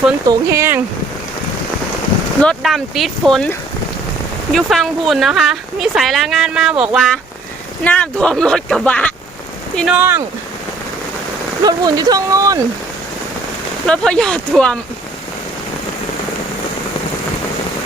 ฝนตกแห้ง รถดำติดฝน อยู่ฟังพูนนะคะ มีสายรายงานมาบอกว่า น้ำท่วมรถกระบะ พี่น้อง รถวุ่นอยู่ท่องโน่น รถพยาท่วม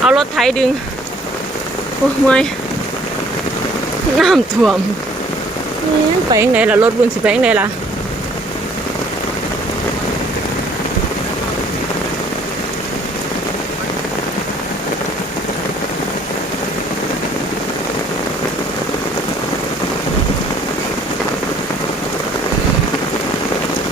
เอารถไถดึง โอ้ยเมื่อยน้ำท่วมนี่มันไปยังไงล่ะ รถวุ่นสิไปยังไงล่ะ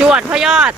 จวดพยอด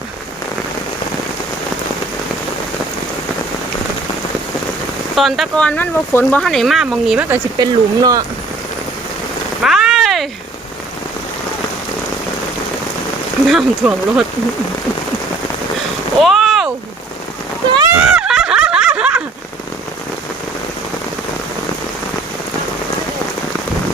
ตอนตะกอนมันบ่ฝนบ่ทันไหนมากมองนี้มันก็สิเป็นหลุมเนาะไปน้ำท่วมรถ โอ้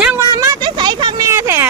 ยังว่ามาจะใส่ข้างแน่แท้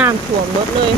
น้ำท่วมรถเลย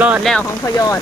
รอดแล้วของพยอด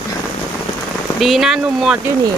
ดีนะหนุ่มมอดอยู่นี่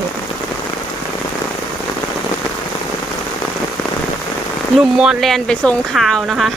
หนุ่มมอดแลนไปทรงข่าวนะคะ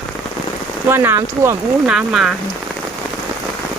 ว่าน้ำท่วมอู้น้ำมา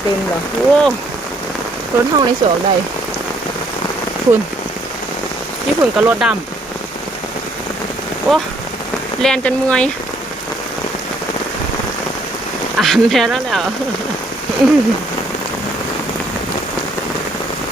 เต็มเหรอโอ้รถห้องในสวนใดคุณญี่ปุ่นกับรถดำโอ้แลนจนเมื่อย อ่านแล้วนั่นแล้ว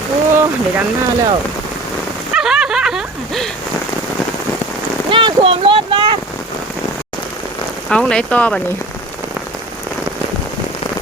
โอ้เดี๋ยวดำหน้าแล้ว หน้าขวมรถมาเอาไหนต่อบัดนี้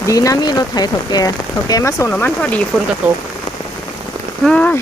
ดีนะมีรถไถเถาแกเถาแกมาส่งน้ำมันพอดีฝนกระตกเฮ้ย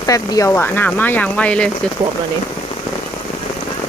แป๊บเดียวอะหนามาอย่างไวเลยจะท่วมแล้วนี่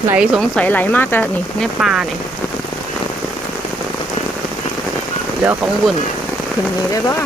ไหลสงสัยไหลมาแต่นี่ในป่าเนี่เดี๋ยวของบุญขึ้นนี้ได้ปะ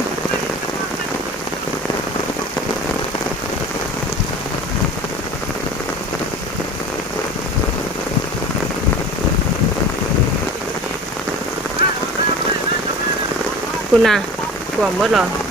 คุณน่ะท่วมหมดเหรอ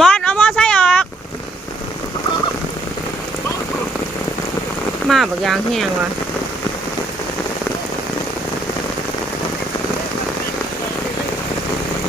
มอนเอามอไซค์ออก มาบักยางแห้งวะ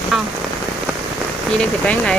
เอานี่เด็กสิแป้งไหน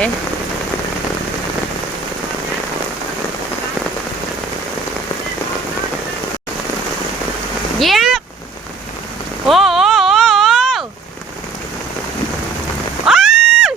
เย็บโอ้โอ้โอ้โอ้โอ้ย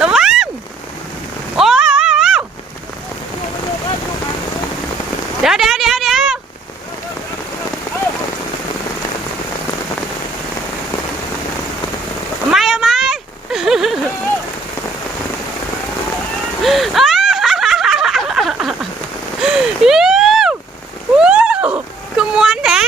ระวัง โอ้โอ้โอ้เดี๋ยวเดี๋ยวเดี๋ยวเดี๋ยวเอาไหม่เอาไหม่อิ๊ววู้คือมวนแท้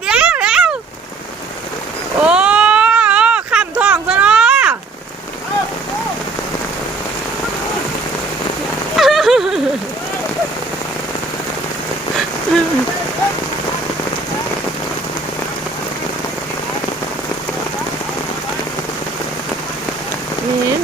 เดี๋ยวเดี๋ยวโอ้โอ้ขำทองซะเนาะ นี่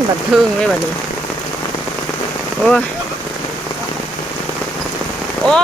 บันเทิงเลยบัดนี้ โอ้ย โอ้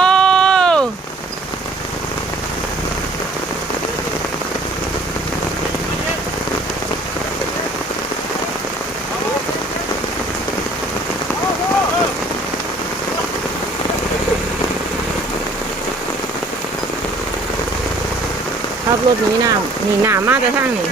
ขับรถหนี้น้ำหนีน้ำมาแต่ทางนี้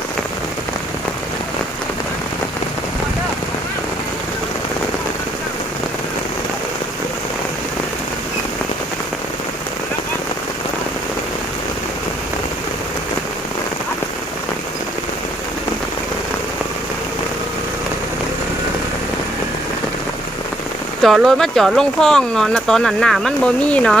จอดรถมาจอดลงคลองเนาะณตอนนั้นหน้ามันบ่มีเนาะ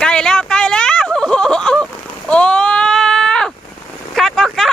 ใกล้แล้วใกล้แล้ว โอ้คักกว่าเก่า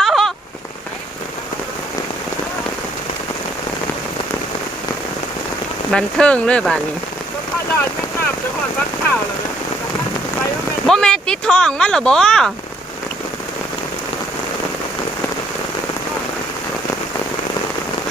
บันเทิงเลยบ้านนี้ก็พาดานแม่งน้ำจะหอนวัดข่าวแล้วนะไปว่าแม่นบ่แม่นติดทองมันเหรอบ่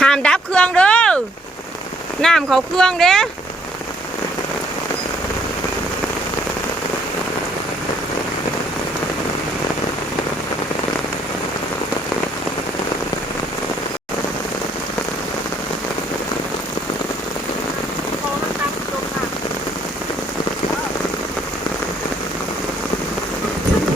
ห้ามดับเครื่องเด้อ น้ำเขาเครื่องเด้โตมันตามตรงน้ำ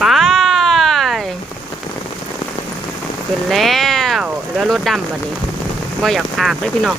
ไปขึ้นแล้ว ลือรถดำบัดนี้ว่าอยากพากเลยพี่น้อง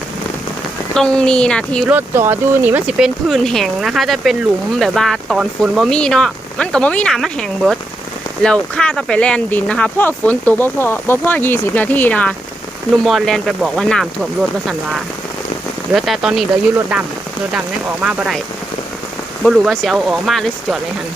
ตรงนี้นะที่รถจอดอยู่นี่มันสิเป็นพื้นแห้งนะคะ จะเป็นหลุมแบบว่าตอนฝนบ่มีเนาะมันก็บ่มีน้ำมันแห้งเบิดแล้วค่าต้องไปแล่นดินนะคะพ่อฝนตัวบ่พอบ่พอ20นาทีนะคะหนุมมอนแลนไปบอกว่าน้ำท่วมรถว่าสันวาเหลือแต่ตอนนี้เหลืออยู่รถดำรถดำยังออกมาบ่ได้บ่รู้ว่าเสิเอาออกมาหรือจอดไว้หัน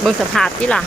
เบิ่งสภาพติล่ะ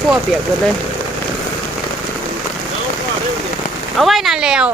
ขั้วเปียกหมดเลย เอาไว้นานแล้ว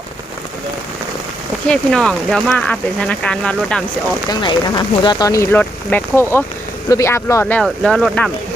โอเคพี่น้อง เดี๋ยวมาอัปเดตสถานการณ์ว่ารถดำสิออกจังไหนนะคะหูตัวตอนนี้รถแบ็คโคโอ้รถปีอัพรอดแล้ว แล้วรถดำ